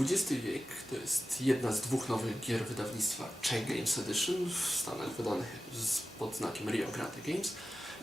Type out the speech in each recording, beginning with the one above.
XX wiek to jest jedna z dwóch nowych gier wydawnictwa Czech Games Edition w Stanach wydanych z, pod znakiem Rio Grande Games.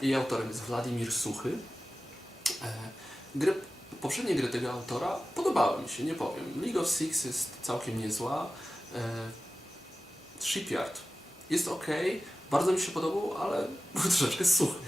Jej autorem jest Władimir Suchy. E, gry, poprzednie gry tego autora podobały mi się, nie powiem. League of Six jest całkiem niezła. E, Shipyard jest ok, bardzo mi się podobał, ale był troszeczkę suchy,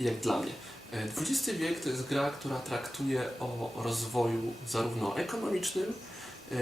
jak dla mnie. E, XX wiek to jest gra, która traktuje o rozwoju zarówno ekonomicznym, e,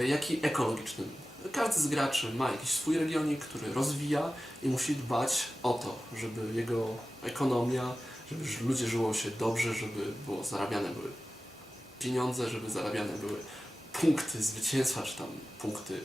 jak i ekologicznym. Każdy z graczy ma jakiś swój regionik, który rozwija i musi dbać o to, żeby jego ekonomia, żeby ludzie żyło się dobrze, żeby było zarabiane były pieniądze, żeby zarabiane były punkty zwycięstwa, czy tam punkty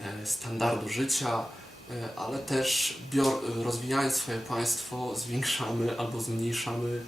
e, standardu życia, e, ale też bior- rozwijając swoje państwo zwiększamy albo zmniejszamy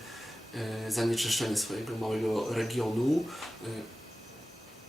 e, zanieczyszczenie swojego małego regionu. E,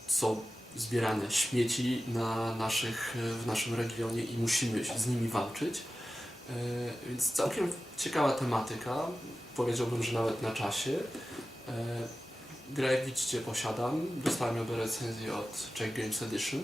Są zbierane śmieci na naszych, w naszym regionie i musimy z nimi walczyć. E, Więc całkiem ciekawa tematyka. Powiedziałbym, że nawet na czasie. E, Grę, jak widzicie, posiadam. Dostałem ją do recenzji od Czech Games Edition.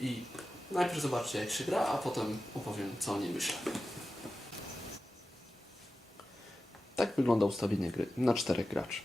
I najpierw zobaczcie, jak się gra, a potem opowiem, co o niej myślę. Tak wygląda ustawienie gry na czterech graczy.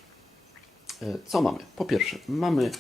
E, Co mamy? Po pierwsze, mamy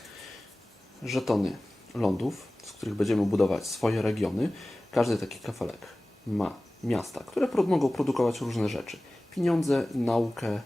żetony lądów, z których będziemy budować swoje regiony. Każdy taki kafelek ma miasta, które mogą produkować różne rzeczy. Pieniądze, naukę,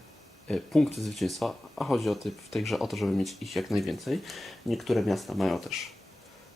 e, punkty zwycięstwa, a chodzi o w tej grze o to, żeby mieć ich jak najwięcej. Niektóre miasta mają też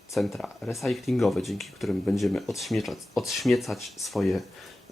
centra recyklingowe, dzięki którym będziemy odśmiecać, odśmiecać swoje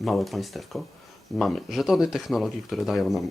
małe państewko. Mamy żetony technologii, które dają nam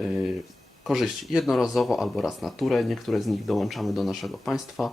y, korzyści jednorazowo albo raz na turę. Niektóre z nich dołączamy do naszego państwa.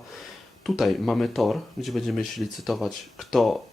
Tutaj mamy tor, gdzie będziemy licytować, kto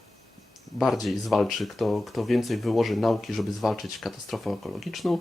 bardziej zwalczy, kto, kto więcej wyłoży nauki, żeby zwalczyć katastrofę ekologiczną.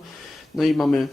No i mamy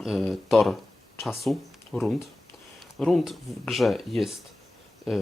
y, tor czasu, rund. Rund w grze jest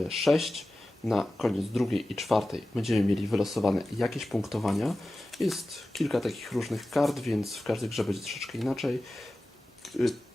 6. Na koniec drugiej i czwartej będziemy mieli wylosowane jakieś punktowania. Jest kilka takich różnych kart, więc w każdej grze będzie troszeczkę inaczej.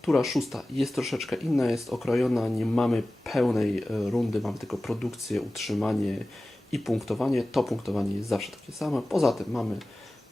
Tura szósta jest troszeczkę inna, jest okrojona, nie mamy pełnej y, rundy, mamy tylko produkcję, utrzymanie i punktowanie. To punktowanie jest zawsze takie same. Poza tym mamy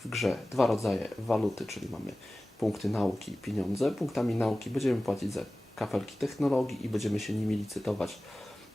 w grze dwa rodzaje waluty, czyli mamy punkty nauki i pieniądze. Punktami nauki będziemy płacić za kafelki technologii i będziemy się nimi licytować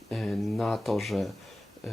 e, na torze e,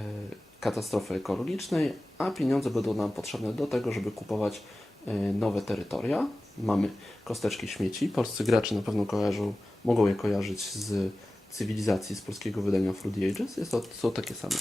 katastrofy ekologicznej, a pieniądze będą nam potrzebne do tego, żeby kupować e, nowe terytoria. Mamy kosteczki śmieci. Polscy gracze na pewno kojarzą, mogą je kojarzyć z cywilizacji z polskiego wydania the Ages. Jest są takie same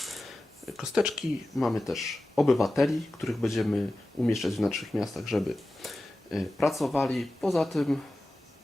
kosteczki. Mamy też obywateli, których będziemy umieszczać w naszych miastach, żeby e, pracowali. Poza tym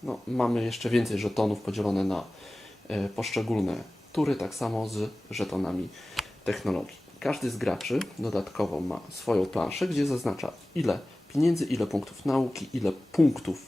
no, mamy jeszcze więcej żetonów podzielone na e, poszczególne tury, tak samo z żetonami technologii. Każdy z graczy dodatkowo ma swoją planszę, gdzie zaznacza ile pieniędzy, ile punktów nauki, ile punktów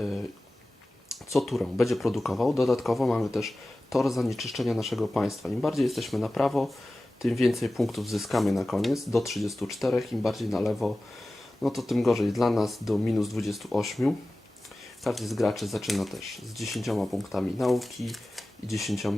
e, co turę będzie produkował. Dodatkowo mamy też tor zanieczyszczenia naszego państwa. Im bardziej jesteśmy na prawo, tym więcej punktów zyskamy na koniec, do 34, im bardziej na lewo, no to tym gorzej dla nas, do minus 28. Każdy z graczy zaczyna też z 10 punktami nauki i 10 y,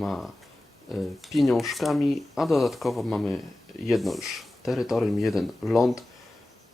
pieniążkami, a dodatkowo mamy jedno już terytorium, jeden ląd y,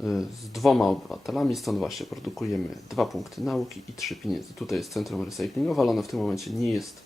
z dwoma obywatelami, stąd właśnie produkujemy dwa punkty nauki i trzy pieniędzy. Tutaj jest centrum recyklingowe, ale ono w tym momencie nie jest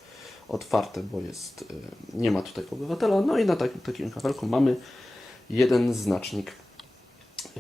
otwarte, bo jest, y, nie ma tutaj obywatela. No i na takim, takim kafelku mamy jeden znacznik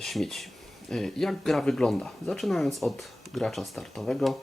śmieci. Y, Jak gra wygląda? Zaczynając od gracza startowego,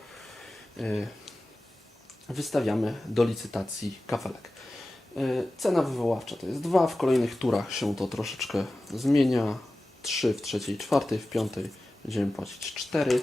y, wystawiamy do licytacji kafelek. Y, Cena wywoławcza to jest 2, w kolejnych turach się to troszeczkę zmienia. 3 w trzeciej, czwartej, w piątej będziemy płacić 4.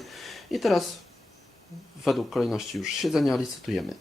I teraz według kolejności już siedzenia licytujemy.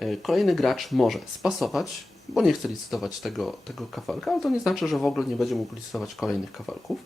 Y, Kolejny gracz może spasować, bo nie chce licytować tego, tego kafelka, ale to nie znaczy, że w ogóle nie będzie mógł licytować kolejnych kafelków.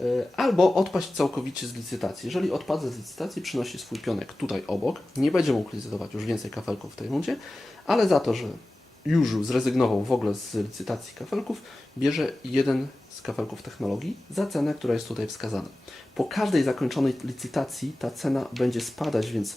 Y, Albo odpaść całkowicie z licytacji. Jeżeli odpada z licytacji, przynosi swój pionek tutaj obok, nie będzie mógł licytować już więcej kafelków w tej rundzie, ale za to, że już zrezygnował w ogóle z licytacji kafelków, bierze jeden z kafelków technologii za cenę, która jest tutaj wskazana. Po każdej zakończonej licytacji ta cena będzie spadać, więc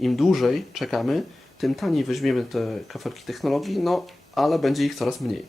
im dłużej czekamy, tym taniej weźmiemy te kafelki technologii, no ale będzie ich coraz mniej.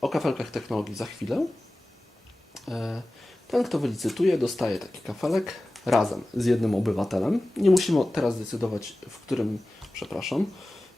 O kafelkach technologii za chwilę. E, Ten, kto wylicytuje, dostaje taki kafelek razem z jednym obywatelem. Nie musimy teraz decydować, w którym, przepraszam,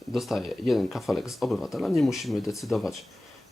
dostaje jeden kafelek z obywatela. Nie musimy decydować,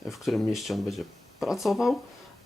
w którym mieście on będzie pracował,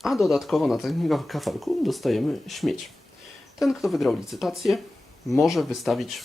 a dodatkowo na tym kafelku dostajemy śmieć. Ten, kto wygrał licytację, może wystawić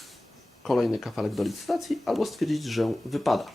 kolejny kafelek do licytacji albo stwierdzić, że wypada.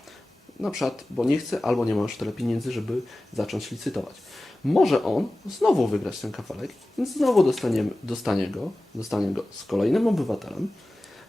Na przykład, bo nie chce albo nie ma już tyle pieniędzy, żeby zacząć licytować. Może on znowu wygrać ten kafelek, więc znowu dostanie, dostanie, go, dostanie go z kolejnym obywatelem,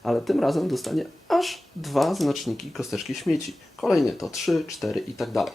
ale tym razem dostanie aż dwa znaczniki kosteczki śmieci. Kolejne to 3, 4 i tak dalej.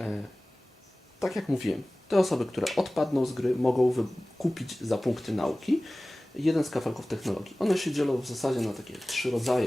E, tak jak mówiłem, te osoby, które odpadną z gry, mogą kupić za punkty nauki jeden z kafelków technologii. One się dzielą w zasadzie na takie trzy rodzaje.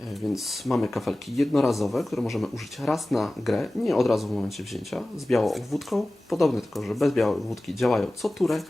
E, Więc mamy kafelki jednorazowe, które możemy użyć raz na grę, nie od razu w momencie wzięcia, z białą obwódką, podobne tylko, że bez białej obwódki działają co turę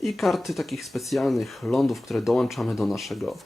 i karty takich specjalnych lądów, które dołączamy do naszego,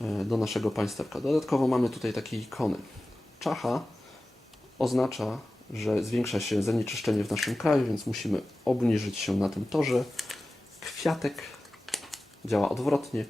e, do naszego państewka. Dodatkowo mamy tutaj takie ikony. Czacha oznacza, że zwiększa się zanieczyszczenie w naszym kraju, więc musimy obniżyć się na tym torze. Kwiatek działa odwrotnie.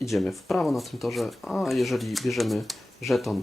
Idziemy w prawo na tym torze, a jeżeli bierzemy żeton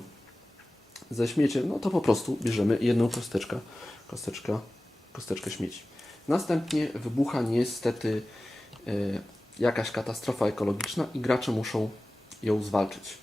ze śmieciem, no to po prostu bierzemy jedną kosteczkę, kosteczka, kosteczkę śmieci. Następnie wybucha niestety e, jakaś katastrofa ekologiczna i gracze muszą ją zwalczyć.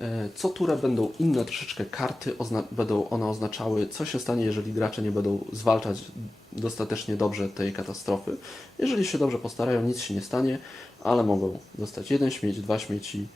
E, Co turę będą inne troszeczkę karty, będą one oznaczały, co się stanie, jeżeli gracze nie będą zwalczać dostatecznie dobrze tej katastrofy. Jeżeli się dobrze postarają, nic się nie stanie, ale mogą dostać jeden śmieć, dwa śmieci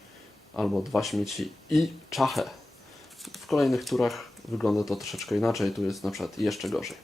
albo dwa śmieci i czachę. W kolejnych turach wygląda to troszeczkę inaczej, tu jest na przykład jeszcze gorzej.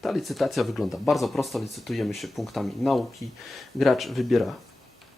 E, Ta licytacja wygląda bardzo prosto. Licytujemy się punktami nauki. Gracz wybiera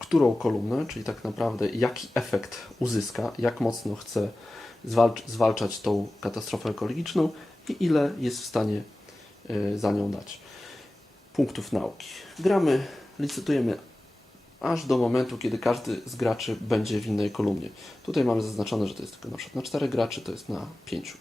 którą kolumnę, czyli tak naprawdę jaki efekt uzyska, jak mocno chce zwalcz, zwalczać tą katastrofę ekologiczną i ile jest w stanie y, za nią dać punktów nauki. Gramy, licytujemy aż do momentu, kiedy każdy z graczy będzie w innej kolumnie. Tutaj mamy zaznaczone, że to jest tylko na przykład na 4 graczy, to jest na 5. Y,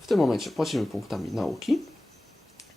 W tym momencie płacimy punktami nauki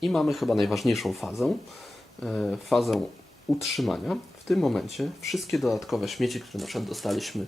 i mamy chyba najważniejszą fazę, y, fazę utrzymania. W tym momencie wszystkie dodatkowe śmieci, które na przykład dostaliśmy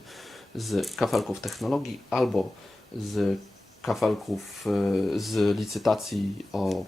z kafelków technologii albo z kafelków y, z licytacji o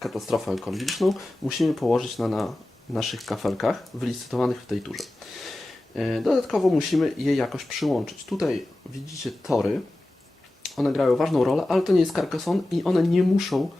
katastrofę ekologiczną, musimy położyć na, na naszych kafelkach wylicytowanych w tej turze. Y, Dodatkowo musimy je jakoś przyłączyć. Tutaj widzicie tory. One grają ważną rolę, ale to nie jest Carcassonne i one nie muszą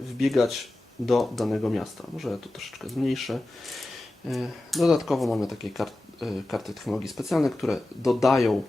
wbiegać do danego miasta. Może ja tu troszeczkę zmniejszę. Y, Dodatkowo mamy takie kart, y, karty technologii specjalne, które dodają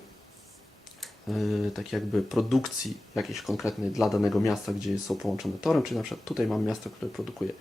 y, tak jakby produkcji jakiejś konkretnej dla danego miasta, gdzie są połączone torem, czyli na przykład tutaj mam miasto, które produkuje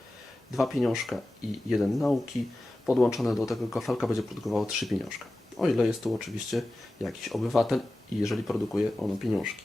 dwa pieniążka i jeden nauki, podłączone do tego kafelka będzie produkowało trzy pieniążka. O ile jest tu oczywiście jakiś obywatel i jeżeli produkuje ono pieniążki.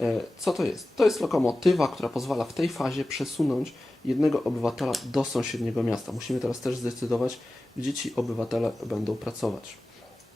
E, Co to jest? To jest lokomotywa, która pozwala w tej fazie przesunąć jednego obywatela do sąsiedniego miasta. Musimy teraz też zdecydować, gdzie ci obywatele będą pracować.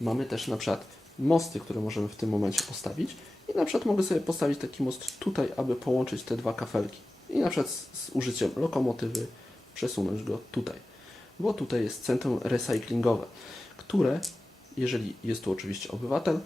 Mamy też na przykład mosty, które możemy w tym momencie postawić i na przykład mogę sobie postawić taki most tutaj, aby połączyć te dwa kafelki i na przykład z, z użyciem lokomotywy przesunąć go tutaj, bo tutaj jest centrum recyklingowe, które, jeżeli jest tu oczywiście obywatel,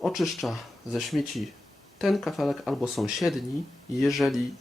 oczyszcza ze śmieci ten kafelek albo sąsiedni, jeżeli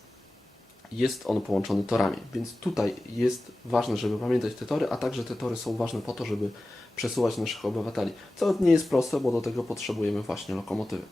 jest on połączony torami. Więc tutaj jest ważne, żeby pamiętać te tory, a także te tory są ważne po to, żeby przesuwać naszych obywateli. Co nie jest proste, bo do tego potrzebujemy właśnie lokomotywy.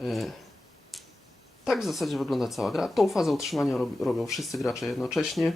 E, Tak w zasadzie wygląda cała gra. Tą fazę utrzymania rob- robią wszyscy gracze jednocześnie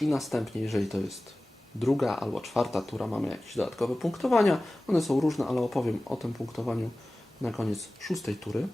i następnie, jeżeli to jest druga albo czwarta tura, mamy jakieś dodatkowe punktowania. One są różne, ale opowiem o tym punktowaniu na koniec szóstej tury.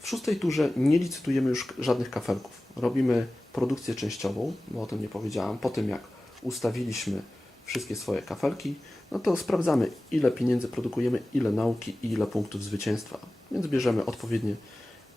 W szóstej turze nie licytujemy już żadnych kafelków. Robimy produkcję częściową, bo o tym nie powiedziałam. Po tym jak ustawiliśmy wszystkie swoje kafelki, no to sprawdzamy, ile pieniędzy produkujemy, ile nauki i ile punktów zwycięstwa. Więc bierzemy odpowiednie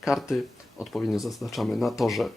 karty, odpowiednio zaznaczamy na torze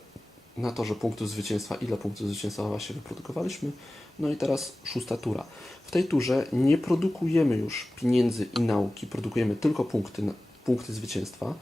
na torze punktu zwycięstwa, ile punktów zwycięstwa właśnie wyprodukowaliśmy. No i teraz szósta tura. W tej turze nie produkujemy już pieniędzy i nauki, produkujemy tylko punkty, punkty zwycięstwa.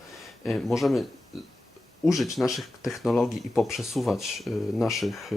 E, Możemy e, użyć naszych technologii i poprzesuwać e, naszych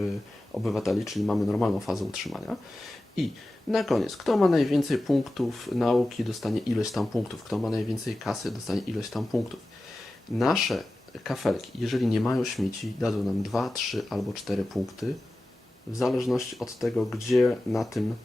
obywateli, czyli mamy normalną fazę utrzymania. I na koniec, kto ma najwięcej punktów nauki, dostanie ileś tam punktów. Kto ma najwięcej kasy, dostanie ileś tam punktów. Nasze kafelki, jeżeli nie mają śmieci, dadzą nam 2, 3 albo 4 punkty, w zależności od tego, gdzie na tym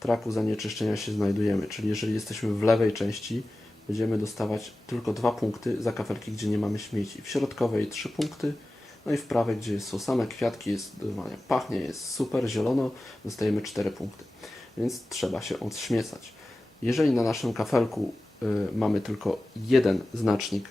traku zanieczyszczenia się znajdujemy. Czyli jeżeli jesteśmy w lewej części, będziemy dostawać tylko 2 punkty za kafelki, gdzie nie mamy śmieci. W środkowej 3 punkty, no i w prawej, gdzie są same kwiatki, jest normalnie pachnie, jest super zielono, dostajemy 4 punkty. Więc trzeba się odśmiecać. Jeżeli na naszym kafelku y, mamy tylko jeden znacznik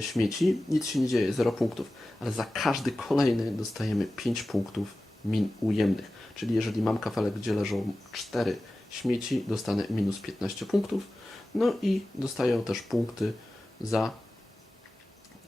śmieci, nic się nie dzieje, 0 punktów, ale za każdy kolejny dostajemy 5 punktów min ujemnych. Czyli jeżeli mam kafelek, gdzie leżą 4 śmieci, dostanę minus 15 punktów. No i dostaję też punkty za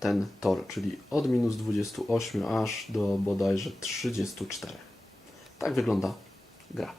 ten tor, czyli od minus 28 aż do bodajże 34. Tak wygląda gra.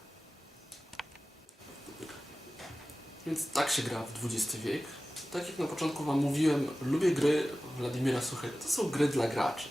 Więc tak się gra w XX wiek. Tak jak na początku Wam mówiłem, lubię gry Władimira Suchego. To są gry dla graczy.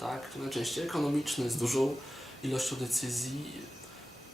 Tak? Najczęściej ekonomiczne, z dużą ilością decyzji.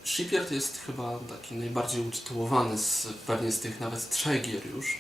Shipyard jest chyba taki najbardziej utytułowany z, pewnie z tych nawet trzech gier już,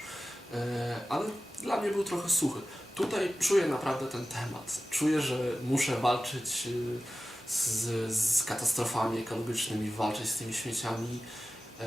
e, ale dla mnie był trochę suchy. Tutaj czuję naprawdę ten temat. Czuję, że muszę walczyć e, z, z katastrofami ekologicznymi, walczyć z tymi śmieciami. E,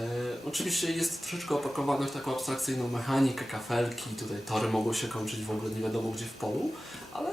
oczywiście jest troszeczkę opakowane w taką abstrakcyjną mechanikę, kafelki, tutaj tory mogą się kończyć w ogóle nie wiadomo gdzie w polu, ale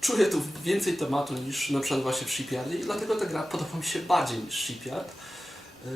czuję tu więcej tematu niż na przykład właśnie w Shipyardzie i dlatego ta gra podoba mi się bardziej niż Shipyard. E,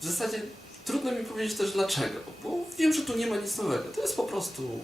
w zasadzie trudno mi powiedzieć też dlaczego, bo wiem, że tu nie ma nic nowego. To jest po prostu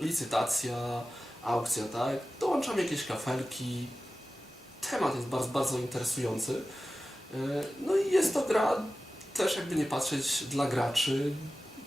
licytacja, aukcja, tak? Dołączam jakieś kafelki. Temat jest bardzo, bardzo interesujący. E, No i jest to gra też jakby nie patrzeć dla graczy.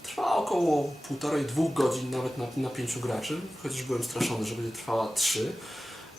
Trwa około półtorej, dwóch godzin nawet na, na pięciu graczy, chociaż byłem straszony, że będzie trwała trzy.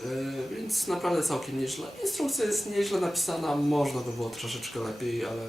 Yy, Więc naprawdę całkiem nieźle. Instrukcja jest nieźle napisana, można by było troszeczkę lepiej, ale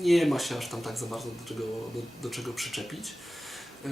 nie ma się aż tam tak za bardzo do czego, do, do czego przyczepić. Yy,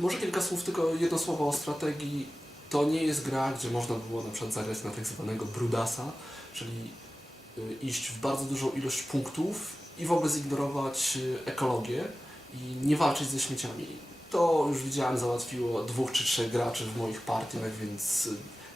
Może kilka słów, tylko jedno słowo o strategii. To nie jest gra, gdzie można było na przykład zagrać na tak zwanego Brudasa, czyli y, iść w bardzo dużą ilość punktów i w ogóle zignorować y, ekologię i nie walczyć ze śmieciami. To już widziałem, załatwiło dwóch czy trzech graczy w moich partiach, więc y,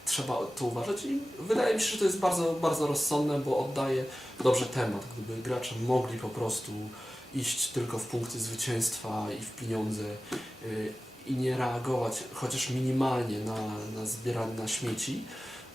trzeba to uważać i wydaje mi się, że to jest bardzo, bardzo rozsądne, bo oddaje dobrze temat. Gdyby gracze mogli po prostu iść tylko w punkty zwycięstwa i w pieniądze y, i nie reagować chociaż minimalnie na, na zbieranie na śmieci,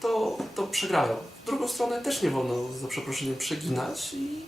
to, to przegrają. W drugą stronę też nie wolno, za przeproszeniem, przeginać i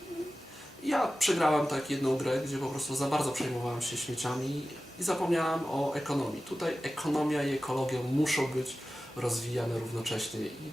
ja przegrałem tak jedną grę, gdzie po prostu za bardzo przejmowałem się śmieciami i zapomniałem o ekonomii. Tutaj ekonomia i ekologia muszą być rozwijane równocześnie i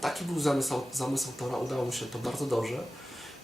taki był zamysł, zamysł autora, udało mu się to bardzo dobrze.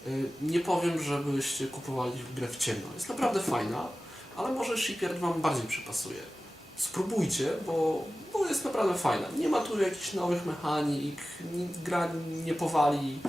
Y, Nie powiem, żebyście kupowali grę w ciemno. Jest naprawdę fajna, ale może Shipyard Wam bardziej przypasuje. Spróbujcie, bo, bo jest naprawdę fajna. Nie ma tu jakichś nowych mechanik, ni- gra nie powali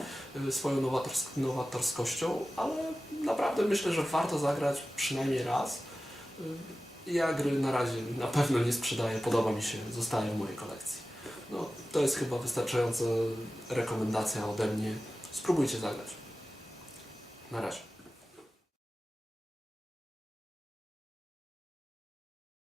y, swoją nowators- nowatorskością, ale naprawdę myślę, że warto zagrać przynajmniej raz. Y, Ja gry na razie na pewno nie sprzedaję, podoba mi się, zostają w mojej kolekcji. No, to jest chyba wystarczająca rekomendacja ode mnie. Spróbujcie zagrać. Na razie.